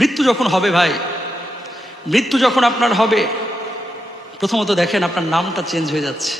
মৃত্যু যখন হবে ভাই, মৃত্যু যখন আপনার হবে, প্রথমত দেখেন আপনার নামটা চেঞ্জ হয়ে যাচ্ছে।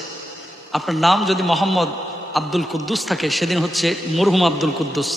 আপনার নাম যদি মোহাম্মদ আব্দুল কুদ্দুস থাকে, সেদিন হচ্ছে মরহুম আব্দুল কুদ্দুস।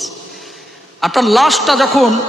আপনার লাশটা যখন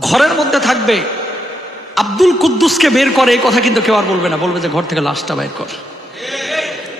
ঘরের মধ্যে থাকবে, আব্দুল কুদ্দুসকে বের করে, এই কথা কিন্তু কেউ আর বলবে না, বলবে যে ঘর থেকে লাশটা বের কর।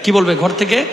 কি বলবে? ঘর থেকে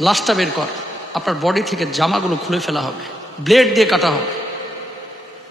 লাশটা বের কর। আপনার বডি থেকে জামাগুলো খুলে ফেলা হবে ব্লেড দিয়ে কাটা হবে।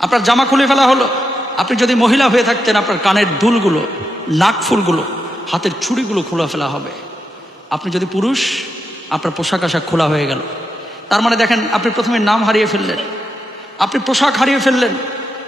আপনার জামা খুলে ফেলা হলো। আপনি যদি মহিলা হয়ে থাকতেন, আপনার কানের দুলগুলো, নাক ফুলগুলো, হাতের ছুরিগুলো খোলা ফেলা হবে। আপনি যদি পুরুষ, আপনার পোশাক আশাক খোলা হয়ে গেল। তার মানে দেখেন, আপনি প্রথমে নাম হারিয়ে ফেললেন। আপনি পোশাক হারিয়ে ফেললেন।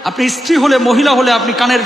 আপনি স্ত্রী হলে, মহিলা হলে আপনি কানের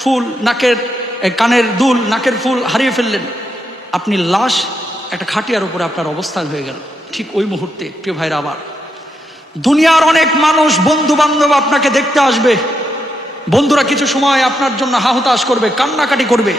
ফুল, নাকের কানের দুল, নাকের ফুল হারিয়ে ফেললেন। আপনি লাশ, একটা খাটিয়ার উপরে আপনার অবস্থান হয়ে গেল। ঠিক ওই মুহূর্তে, প্রিয় ভাইরা আবার দুনিয়ার অনেক মানুষ বন্ধু বান্ধব আপনাকে দেখতে আসবে। বন্ধুরা কিছু সময় আপনার জন্য হাহতাশ করবে, কান্নাকাটি করবে।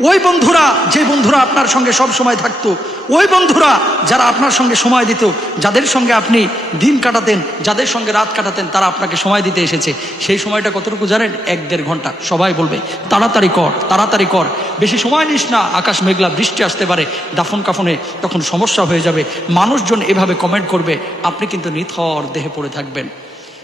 ওই বন্ধুরা, যে বন্ধুরা আপনার সঙ্গে সব সময় থাকতো, ওই বন্ধুরা যারা আপনার সঙ্গে সময় দিত, যাদের সঙ্গে আপনি দিন কাটাতেন, যাদের সঙ্গে রাত কাটাতেন, তারা আপনাকে সময় দিতে এসেছে। সেই সময়টা কতটুকু জানেন? এক দেড় ঘণ্টা। সবাই বলবে, তাড়াতাড়ি কর তাড়াতাড়ি কর। বেশি সময় নিস না, আকাশ মেঘলা বৃষ্টি আসতে পারে, দাফন কাফনে তখন সমস্যা হয়ে যাবে। মানুষজন এভাবে কমেন্ট করবে, আপনি কিন্তু নিথর দেহে পড়ে থাকবেন।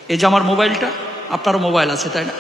এই যে আমার মোবাইলটা, আপনারও মোবাইল আছে, তাই না?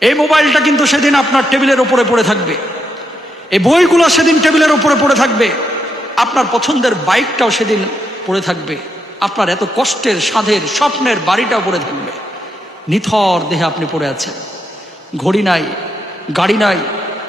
এই মোবাইলটা কিন্তু সেদিন আপনার টেবিলের উপরে পড়ে থাকবে। এই বইগুলো সেদিন টেবিলের উপরে পড়ে থাকবে। আপনার পছন্দের বাইকটাও সেদিন পড়ে থাকবে। আপনার এত কষ্টের, সাধের, স্বপ্নের বাড়িটাও পড়ে থাকবে। নিথর দেহে আপনি পড়ে আছেন। ঘড়ি নাই, গাড়ি নাই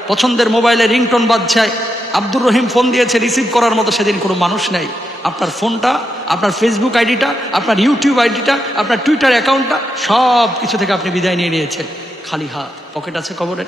পছন্দের মোবাইলে রিংটোন বাজছে, আব্দুর রহিম ফোন দিয়েছে, রিসিভ করার মতো সেদিন কোনো মানুষ নেই। আপনার ফোনটা, আপনার ফেসবুক আইডিটা, আপনার ইউটিউব আইডিটা, আপনার টুইটার অ্যাকাউন্টটা, সব কিছু থেকে আপনি বিদায় নিয়ে নিয়েছেন। খালি হাত। পকেট আছে কবরের?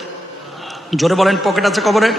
জোরে বলেন, পকেট আছে কবরের?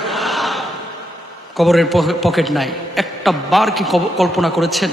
কবরের পকেট নাই। একটা বার কি কল্পনা করেছেন?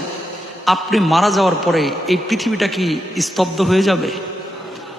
আপনি মারা যাওয়ার পরে এই পৃথিবীটা কি স্তব্ধ হয়ে যাবে?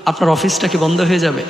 আপনার অফিসটা কি বন্ধ হয়ে যাবে?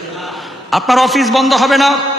আপনার অফিস বন্ধ হবে না।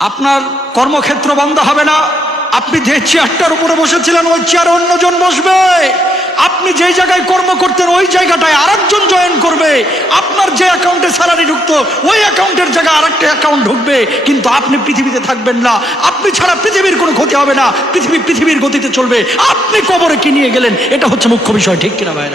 আপনার কর্মক্ষেত্র বন্ধ হবে না। আপনি যে চেয়ারটার উপরে বসেছিলেন, ওই চেয়ারে অন্যজন বসবে। আপনি যেই জায়গায় কর্ম করতেন, ওই জায়গাটায় আরেকজন জয়েন করবে। আপনার যে অ্যাকাউন্টে স্যালারি ঢুকতো, ওই অ্যাকাউন্টের জায়গায় আরেকটা অ্যাকাউন্ট ঢুকবে। কিন্তু আপনি পৃথিবীতে থাকবেন না। আপনি ছাড়া পৃথিবীর কোনো ক্ষতি হবে না। পৃথিবী পৃথিবীর গতিতে চলবে। আপনি কবরে কি নিয়ে গেলেন? এটা হচ্ছে মুখ্য বিষয়। ঠিক কিনা ভাই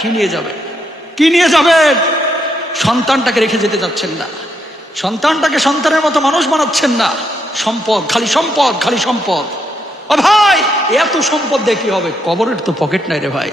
কি নিয়ে যাবে কি নিয়ে যাবেন? সন্তানটাকে রেখে যেতে চাচ্ছেন না। সন্তানটাকে সন্তানের মতো মানুষ বানাচ্ছেন না। সম্পদ, খালি সম্পদ খালি সম্পদ। ও ভাই, এত সম্পদ কি হবে? কবরের তো পকেট নাই রে ভাই।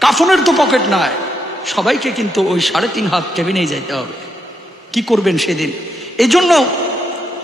কাফনের তো পকেট নাই। সবাইকে কিন্তু ওই সাড়ে তিন হাত কেবিনেই যাইতে হবে। কি করবেন সেদিন? এই জন্য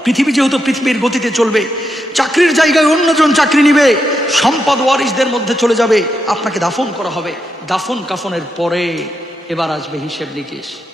পৃথিবী যেহেতু পৃথিবীর গতিতে চলবে, চাকরির জায়গায় অন্যজন চাকরি নিবে, সম্পদ ওয়ারিসদের মধ্যে চলে যাবে। আপনাকে দাফন করা হবে। দাফন কাফনের পরে এবার আসবে হিসেব নিকেশ।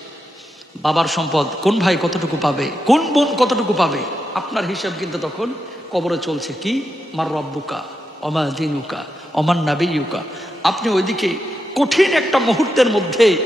বাবার সম্পদ কোন ভাই কতটুকু পাবে? কোন বোন কতটুকু পাবে? আপনার হিসাব কিন্তু তখন কবরে চলছে কি? মার রব্বুকা, অমা দিনুকা, অমান নাবিউকা আপনি ওইদিকে কঠিন একটা মুহূর্তের মধ্যে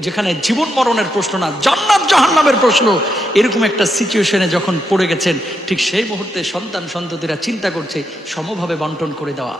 যেখানে জীবন মরণের প্রশ্ন না, জান্নাত জাহান্নামের প্রশ্ন, এরকম একটা সিচুয়েশনে যখন পড়ে গেছেন, ঠিক সেই মুহূর্তে সন্তান সন্ততিরা চিন্তা করছে, সমভাবে বন্টন করে দেওয়া।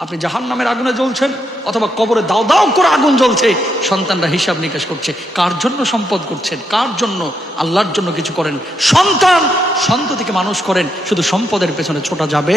আপনি জাহান নামের আগুনে জ্বলছেন, অথবা কবরে দাও দাও করে আগুন জ্বলছে। সন্তানরা হিসাব নিকাশ করছে, কার জন্য সম্পদ করছেন, কার জন্য আল্লাহর জন্য কিছু করেন? সন্তান, সন্ততিকে মানুষ করেন, শুধু সম্পদের পেছনে ছোটা যাবে?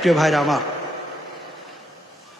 প্রিয় ভাইরা আমার,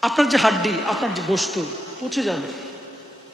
আপনার যে হাড্ডি, আপনার যে বস্তু, পচে যাবে,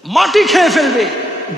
মাটি খেয়ে ফেলবে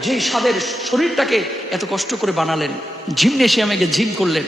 যে স্বাদের শরীরটাকে এত কষ্ট করে বানালেন জিমনেশিয়ামে গিয়ে জিম করলেন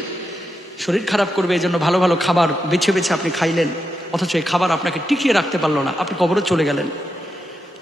শরীর খারাপ করবে এই জন্য ভালো ভালো খাবার বেছে বেছে আপনি খাইলেন, অথচ এই খাবার আপনাকে টিকিয়ে রাখতে পারল না, আপনি কবরে চলে গেলেন।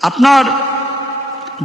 আপনার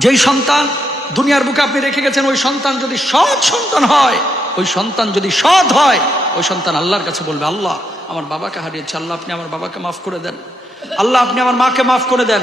যেই সন্তান, দুনিয়ার বুকে আপনি রেখে গেছেন, ওই সন্তান যদি সৎ সন্তান হয়, ওই সন্তান যদি সৎ হয়, ওই সন্তান আল্লাহর কাছে বলবে, আল্লাহ, আমার বাবাকে হারিয়েছে, আল্লাহ, আপনি আমার বাবাকে মাফ করে দেন। আল্লাহ, আপনি আমার মাকে মাফ করে দেন।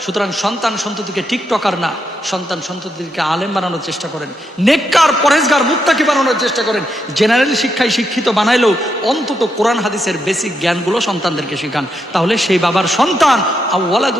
সুতরাং সন্তান সন্ততিকে টিকটকার না সন্তান সন্ততিকে আলেম বানানোর চেষ্টা করেন, নেককার পরেজগার মুত্তাকি বানানোর চেষ্টা করেন জেনারেল শিক্ষায় শিক্ষিত বানাইলেও অন্তত কোরআন হাদিসের বেসিক জ্ঞানগুলো সন্তানদেরকে শেখান। তাহলে সেই বাবার সন্তান আল্লাহ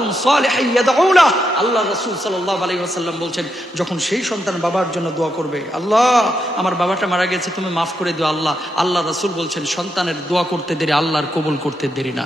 রাসূল সাল্লাল্লাহু আলাইহি ওয়াসাল্লাম বলছেন, যখন সেই সন্তান বাবার জন্য দোয়া করবে, আল্লাহ, আমার বাবাটা মারা গেছে, তুমি মাফ করে দিও আল্লাহ। আল্লাহ রসুল বলছেন, সন্তানের দোয়া করতে দেরি, আল্লাহর কবুল করতে দেরি না।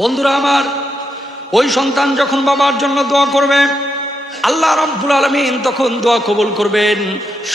বন্ধুরা আমার ওই সন্তান যখন বাবার জন্য দোয়া করবে, আল্লাহ রব্বুল আলমিন তখন দোয়া কবুল করবেন।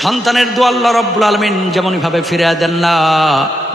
সন্তানের দোয়া আল্লাহ রব্বুল আলমিন যেমনইভাবে ফিরে দেন না,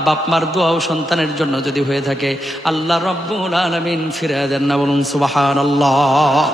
বাপমার দোয়াও সন্তানের জন্য যদি হয়ে থাকে, আল্লাহ রব্বুল আলমিন ফিরে দেন না বলুন সুবাহ আল্লাহ